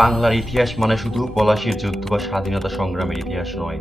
বাংলার ইতিহাস মানে শুধু পলাশির যুদ্ধ বা স্বাধীনতা সংগ্রামের ইতিহাস নয়।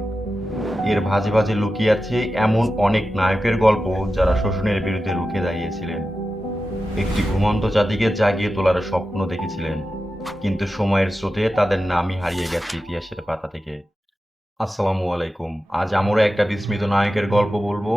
এর ভাজে ভাজে লুকিয়ে আছে এমন অনেক নায়কের গল্প যারা শোষণের বিরুদ্ধে রুখে দাঁড়িয়েছিলেন। একটি ঘুমন্ত জাতিকে জাগিয়ে তোলার স্বপ্ন দেখেছিলেন, কিন্তু সময়ের স্রোতে তাদের নামই হারিয়ে গেছে ইতিহাসের পাতা থেকে। আসসালামু আলাইকুম। আজ আমরা একটা বিস্মিত নায়কের গল্প বলব।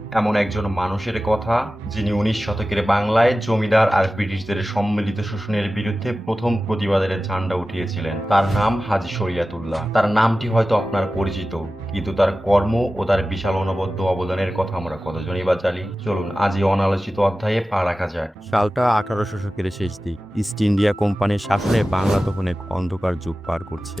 এমন একজন মানুষের কথা যিনি উনিশ শতকের বাংলায় জমিদার আর ব্রিটিশদের সম্মিলিত শোষণের বিরুদ্ধে প্রথম প্রতিবাদের ঝান্ডা উঠিয়েছিলেন। তার নাম হাজি শরিয়াতুল্লাহ। তার নামটি হয়তো আপনার পরিচিত, কিন্তু তার কর্ম ও তার বিশাল অনবদ্য অবদানের কথা আমরা কতজনই বা জানি? চলুন আজ এই অনালোচিত অধ্যায়ে পা রাখা যাক। সালটা আঠারোশো শতকের শেষ দিক। ইস্ট ইন্ডিয়া কোম্পানির শাসনে বাংলা তখন এক অন্ধকার যুগ পার করছে।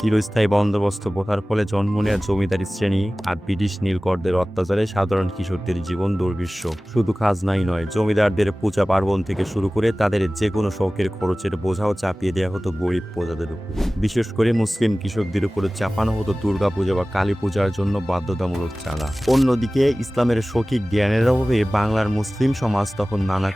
চিরস্থায়ী বন্দোবস্ত প্রথার ফলে জন্ম নেওয়া জমিদারি শ্রেণি আর ব্রিটিশ নীলকরদের অত্যাচারে সাধারণ কিশোরদের জীবন দুর্বিশ্ব শুধু খাজনাই নয়, জমিদারদের পূজা পার্বণ থেকে শুরু করে তাদের যে কোনো শখের খরচের বোঝাও চাপিয়ে দেওয়া হতো গরিব প্রজাদের উপর। বিশেষ করে মুসলিম কৃষকদের উপরে চাপানো হতো দুর্গা পূজা বা কালী পূজার জন্য বাধ্যতামূলক চাঁদা। অন্যদিকে ইসলামের সঠিক জ্ঞানের অভাবে বাংলার মুসলিম সমাজ তখন নানা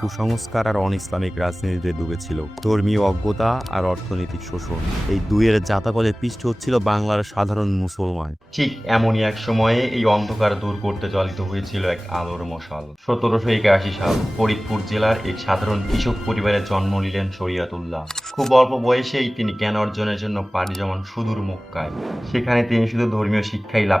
কুসংস্কার আর অন ইসলামিক রাজনীতিতে ডুবেছিল। ধর্মীয় অজ্ঞতা আর অর্থনৈতিক শোষণ, এই দুইয়ের জাতাকলে পিষ্ট হচ্ছিল বাংলার সাধারণ মুসলমান। ঠিক এমনই এক সময়ে এই অন্ধকার দূর করতে চালিত হয়েছিল এক আলোর মশাল। সতেরোশো একাশি সাল ফরিদপুর জেলার এক সাধারণ কৃষক পরিবারে জন্ম নিলেন শরিয়াতুল্লাহ। খুব অল্প বয়সেই তিনি জ্ঞান অর্জনের জন্য পাড়ি জমান সুদূর মক্কায়। সেখানে তিনি শুধু ধর্মীয় শিক্ষাই লাভ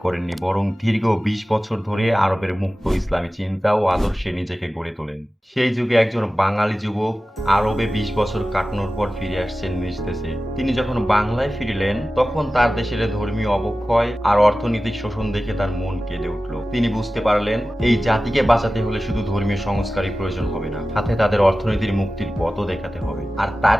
করেননি, বরং দীর্ঘ বিশ বছর ধরে আরবের মুক্ত ইসলামী চিন্তা ও আদর্শে নিজেকে গড়ে তোলেন। সেই যুগে একজন বাঙালি যুবক আরবে বিশ বছর কাটানোর পর ফিরে আসছেন নিজ দেশে। তিনি যখন বাংলায় ফিরিলেন, তখন তার দেশের ধর্মীয় অবক্ষয় আর অর্থনৈতিক শোষণ দেখে তার মন কেঁদে উঠল। তিনি বুঝতে পারলেন, এই জাতিকে বাঁচাতে হলে শুধু ধর্মীয় সংস্কারই প্রয়োজন হবে না, সাথে তাদের অর্থনীতির মুক্তির পথও দেখাতে হবে। আর তার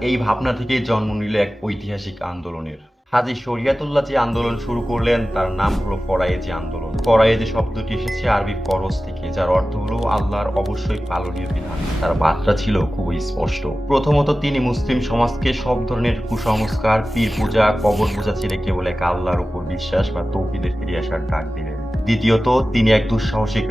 এই ভাবনা থেকেই জন্ম নিল এক ঐতিহাসিক আন্দোলনের। হাজি শরিয়াতুল্লাহ যে আন্দোলন শুরু করলেন, তার নাম হলো ফরায়েজি আন্দোলন। ফরায়েজি শব্দটি এসেছে আরবি ফরজ থেকে, যার অর্থ হলো আল্লাহর অবশ্যই পালনীয় বিধান। তার বার্তা ছিল খুবই স্পষ্ট। প্রথমত তিনি মুসলিম সমাজকে সব ধরনের কুসংস্কার, পীর পূজা, কবর পূজা ছেড়ে কেবল এক আল্লাহর উপর বিশ্বাস বা তৌকিদের ফিরে আসার ডাক দিলেন। দ্বিতীয়ত, তিনি এক দুঃসাহসিক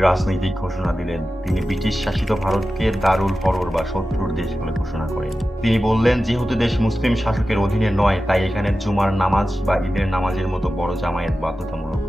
রাজনৈতিক ঘোষণা দিলেন। তিনি ব্রিটিশ শাসিত ভারতকে দারুল হরর বা শত্রুর দেশ বলে ঘোষণা করেন। তিনি বললেন, যেহেতু দেশ মুসলিম শাসকের অধীনে নয়, তাই এখানে জুমার নামাজ বা ঈদের নামাজের মতো বড় জামায়াত বাধ্যতামূলক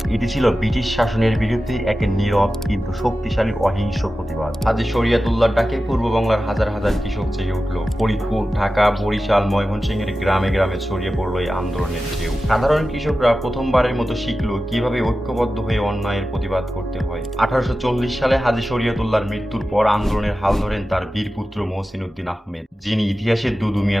এটি ছিল ব্রিটিশ শাসনের বিরুদ্ধে এক নীরব কিন্তু শক্তিশালী অহিংস প্রতিবাদ। হাজি শরিয়াতুল্লাহর ডাকে পূর্ব বাংলার হাজার হাজার কৃষক জেগে উঠল। ফরিদপুর, ঢাকা, বরিশাল, ময়মনসিংহের গ্রামে গ্রামে ছড়িয়ে পড়ল এই আন্দোলনের ঢেউ। সাধারণ কৃষকরা প্রথমবারের মতো শিখলো কীভাবে ঐক্যবদ্ধ হয়ে অন্যায়ের প্রতিবাদ করতে হয়। আঠারোশো চল্লিশ সালে হাজি শরিয়াতুল্লাহর মৃত্যুর পর আন্দোলনের হাল ধরেন তার বীরপুত্র মহসিন উদ্দিন আহমেদ, যিনি ইতিহাসের দুদুমিয়া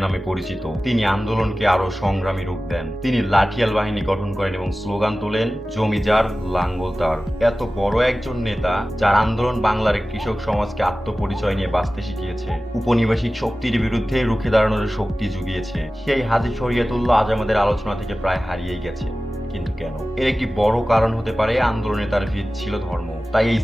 নামে পরিচিত। তিনি আন্দোলনকে আরও সংগ্রামী রূপ দেন। তিনি লাঠিয়াল বাহিনী গঠন করেন এবং স্লোগান তোলেন জমিদার লাঙ্গল তার এত বড় একজন নেতা যার আন্দোলন বাংলার কৃষক সমাজকে আত্মপরিচয় নিয়ে বাঁচতে শিখিয়েছে, উপনিবেশিক শক্তির বিরুদ্ধে রুখে দাঁড়ানোর শক্তি জুগিয়েছে, সেই হাজি শরিয়াতুল্লাহ আজ আমাদের আলোচনা থেকে প্রায় হারিয়ে গেছে। কিন্তু কেন? এর একটি বড় কারণ হতে পারে আন্দোলনে তার ভিত ছিল ধর্ম। তাই এই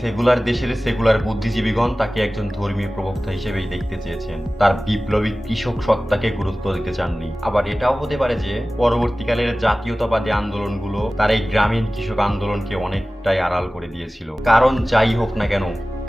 সেকুলার দেশের সেকুলার বুদ্ধিজীবীগণ তাকে একজন ধর্মীয় প্রবক্তা হিসেবেই দেখতে চেয়েছেন। তার বিপ্লবী কৃষক সত্তাকে গুরুত্ব দিতে চাননি। আবার এটাও হতে পারে যে, পরবর্তীকালের জাতীয়তাবাদী আন্দোলনগুলো তার এই গ্রামীণ কৃষক আন্দোলনকে অনেকটাই আড়াল করে দিয়েছিল। কারণ যাই হোক না কেন,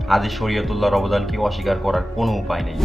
আজি শরিয়তুল্লাহর অবদানকে অস্বীকার করার কোনো উপায় নেই।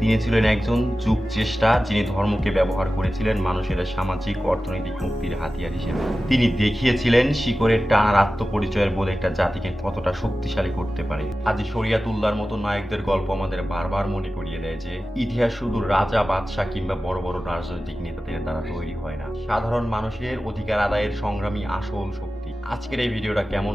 তিনি ছিলেন একজন যুগ চেষ্টা, যিনি ধর্মকে ব্যবহার করেছিলেন মানুষের সামাজিক, অর্থনৈতিক মুক্তির হাতিয়ার হিসেবে। তিনি দেখিয়েছিলেন শিকরের টানার আত্মপরিচয়ের বোধ একটা জাতিকে কতটা শক্তিশালী করতে পারে। আজি শরিয়াতুল্লাহর মতো নায়কদের গল্প আমাদের বারবার মনে করিয়ে দেয় যে, ইতিহাস শুধু রাজা, বাদশাহ কিংবা বড় বড় রাজনৈতিক নেতাদের দ্বারা তৈরি হয় না। সাধারণ মানুষের অধিকার আদায়ের সংগ্রামী আসল শক্তি। আজকের এই ভিডিওটা কেমন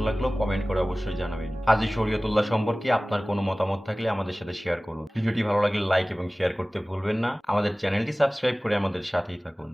লাগল কমেন্ট করে অবশ্যই জানাবেন। হাজি শরিয়তুল্লাহ সম্পর্কে আপনার কোনো মতামত থাকলে আমাদের সাথে শেয়ার করুন। ভিডিওটি ভালো লাগলে লাইক এবং শেয়ার করতে ভুলবেন না। আমাদের চ্যানেলটি সাবস্ক্রাইব করে আমাদের সাথেই থাকুন।